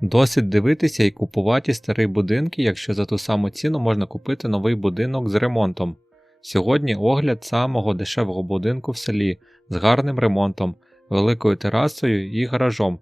Досить дивитися і купувати старі будинки, якщо за ту саму ціну можна купити новий будинок з ремонтом. Сьогодні огляд самого дешевого будинку в селі з гарним ремонтом, великою терасою і гаражом.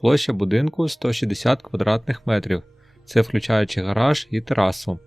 Площа будинку 160 квадратних метрів, це включаючи гараж і терасу.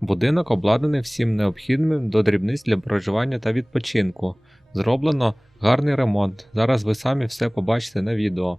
Будинок обладнаний всім необхідним до дрібниць для проживання та відпочинку. Зроблено гарний ремонт. Зараз ви самі все побачите на відео.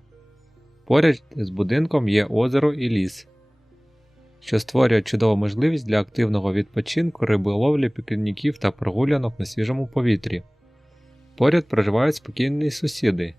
Поряд з будинком є озеро і ліс, що створює чудову можливість для активного відпочинку, риболовлі, пікніків та прогулянок на свіжому повітрі. Поряд проживають спокійні сусіди,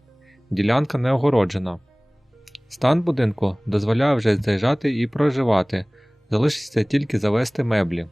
ділянка не огороджена. Стан будинку дозволяє вже заїжджати і проживати, залишиться тільки завести меблі.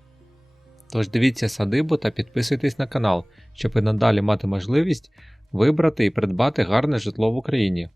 Тож дивіться садибу та підписуйтесь на канал, щоб і надалі мати можливість вибрати і придбати гарне житло в Україні.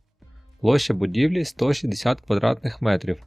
Площа будівлі 160 квадратних метрів.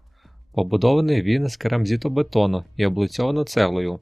Побудований він з керамзітобетону і облицьовано цеглою.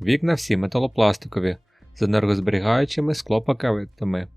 Вікна всі металопластикові з енергозберігаючими склопакетами.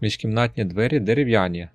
Міжкімнатні двері дерев'яні.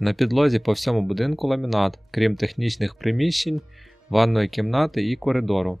На підлозі по всьому будинку ламінат, крім технічних приміщень, ванної кімнати і коридору.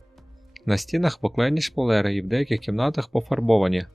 На стінах поклеєні шпалери і в деяких кімнатах пофарбовані.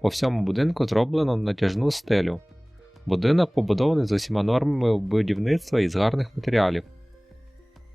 По всьому будинку зроблено натяжну стелю. Будинок побудований з усіма нормами будівництва і з гарних матеріалів.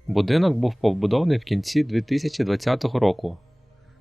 Будинок був побудований в кінці 2020 року.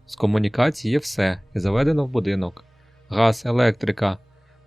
З комунікацій є все і заведено в будинок: газ, електрика,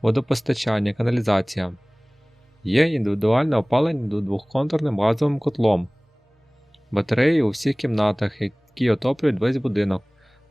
водопостачання, каналізація. Є індивідуальне опалення двохконтурним газовим котлом, батареї у всіх кімнатах, які отоплюють весь будинок.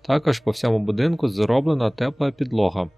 Також по всьому будинку зроблена тепла підлога.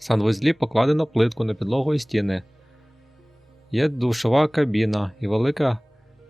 В санвузлі покладено плитку на підлогу і стіни. Є душова кабіна і велика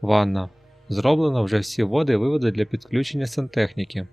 ванна. Зроблено вже всі води і виводи для підключення сантехніки.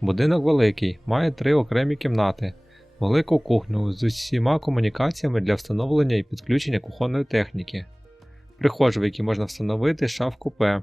Будинок великий, має три окремі кімнати, велику кухню з усіма комунікаціями для встановлення і підключення кухонної техніки, прихожу, в якій можна встановити шаф купе,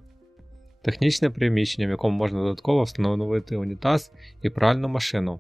технічне приміщення, в якому можна додатково встановити унітаз і пральну машину.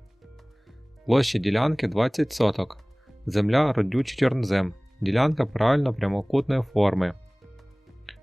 Площа ділянки 20 соток. Земля родючий чорнозем. Ділянка правильно прямокутної форми.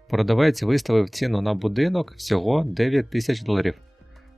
Продавець виставив ціну на будинок всього 9 тисяч доларів.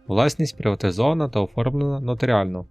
Власність приватизована та оформлена нотаріально.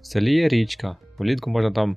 В селі є річка, влітку можна там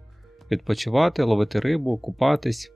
відпочивати, ловити рибу, купатись.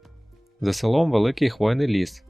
За селом великий хвойний ліс.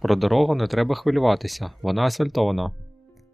Про дорогу не треба хвилюватися, вона асфальтована.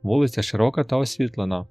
Вулиця широка та освітлена.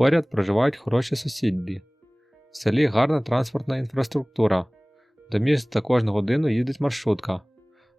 Поряд проживають хороші сусіди. В селі гарна транспортна інфраструктура. До міста кожну годину їздить маршрутка.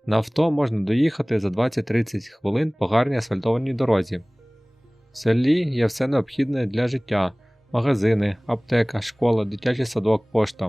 На авто можна доїхати за 20-30 хвилин по гарній асфальтованій дорозі. В селі є все необхідне для життя: магазини, аптека, школа, дитячий садок, пошта.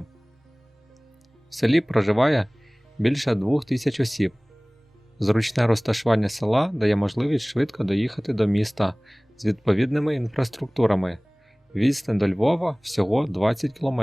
В селі проживає більше 2000 осіб. Зручне розташування села дає можливість швидко доїхати до міста з відповідними інфраструктурами. Відстань до Львова всього 20 км.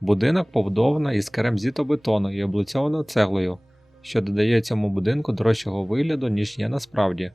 Будинок побудовано із керамзітобетону і облицьовано цеглою, що додає цьому будинку дорожчого вигляду, ніж є насправді.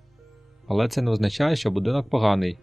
Але це не означає, що будинок поганий.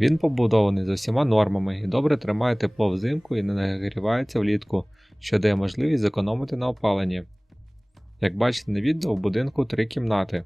Він побудований за всіма нормами і добре тримає тепло взимку і не нагрівається влітку, що дає можливість зекономити на опаленні. Як бачите на відео, в будинку три кімнати.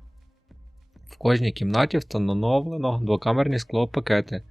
В кожній кімнаті встановлено двокамерні склопакети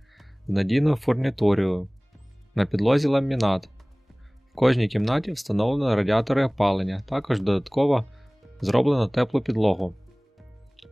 з надійною фурнітурою. На підлозі ламінат. В кожній кімнаті встановлено радіатори опалення, також додатково зроблено теплу підлогу.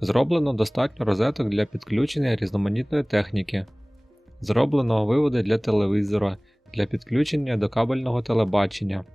Зроблено достатньо розеток для підключення різноманітної техніки. Зроблено виводи для телевізора для підключення до кабельного телебачення.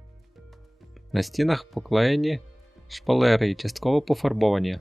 На стінах поклеєні шпалери і частково пофарбовані.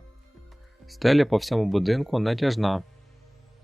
Стеля по всьому будинку натяжна.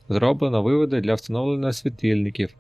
Зроблено виводи для встановлення світильників.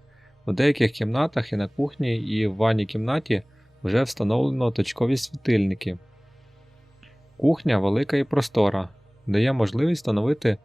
У деяких кімнатах і на кухні і в ванній кімнаті вже встановлено точкові світильники. Кухня велика і простора, дає можливість встановити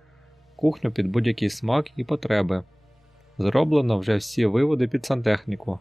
кухню під будь-який смак і потреби. Зроблено вже всі виводи під сантехніку.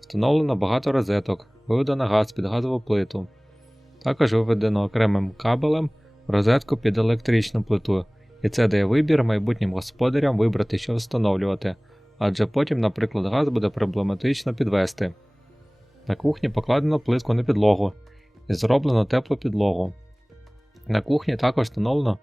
Встановлено багато розеток, виведено газ під газову плиту. Також виведено окремим кабелем розетку під електричну плиту, і це дає вибір майбутнім господарям вибрати, що встановлювати, адже потім, наприклад, газ буде проблематично підвести. На кухні покладено плитку на підлогу і зроблено теплу підлогу. На кухні також встановлено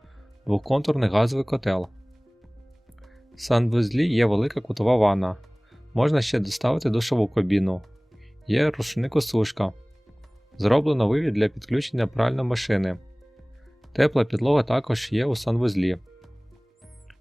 двоконтурний газовий котел. В санвузлі є велика кутова ванна. Можна ще доставити душову кабіну. Є рушникосушка. Зроблено вивід для підключення пральної машини. Тепла підлога також є у санвузлі.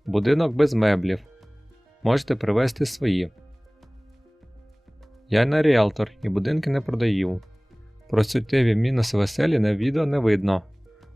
Будинок без меблів. Можете привезти свої. Я не ріелтор і будинки не продаю. Про суттєві мінуси веселі на відео не видно.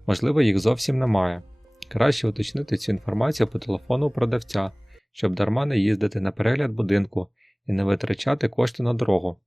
Можливо, їх зовсім немає. Краще уточнити цю інформацію по телефону продавця, щоб дарма не їздити на перегляд будинку і не витрачати кошти на дорогу.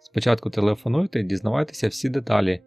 Спочатку телефонуйте і дізнавайтеся всі деталі,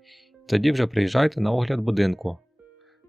тоді вже приїжджайте на огляд будинку.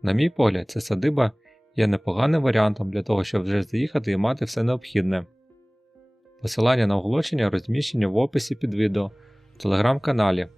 На мій погляд, ця садиба є непоганим варіантом для того, щоб вже заїхати і мати все необхідне. Посилання на оголошення розміщені в описі під відео в телеграм-каналі.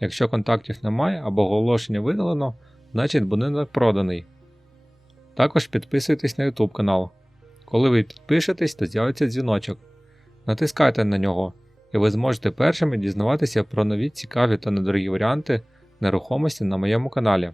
Якщо контактів немає або оголошення видалено, значить будинок проданий. Також підписуйтесь на YouTube канал. Коли ви підпишетесь, то з'явиться дзвіночок. Натискайте на нього, і ви зможете першими дізнаватися про нові цікаві та недорогі варіанти нерухомості на моєму каналі.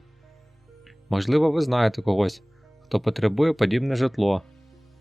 Можливо, ви знаєте когось, хто потребує подібне житло.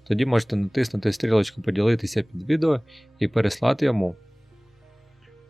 Тоді можете натиснути стрілочку поділитися під відео і переслати йому.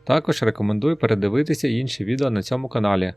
Також рекомендую передивитися інші відео на цьому каналі,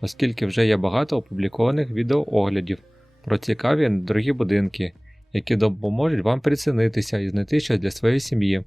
оскільки вже є багато опублікованих відеооглядів про цікаві недорогі будинки, які допоможуть вам прицінитися і знайти щось для своєї сім'ї.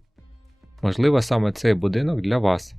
Можливо, саме цей будинок для вас.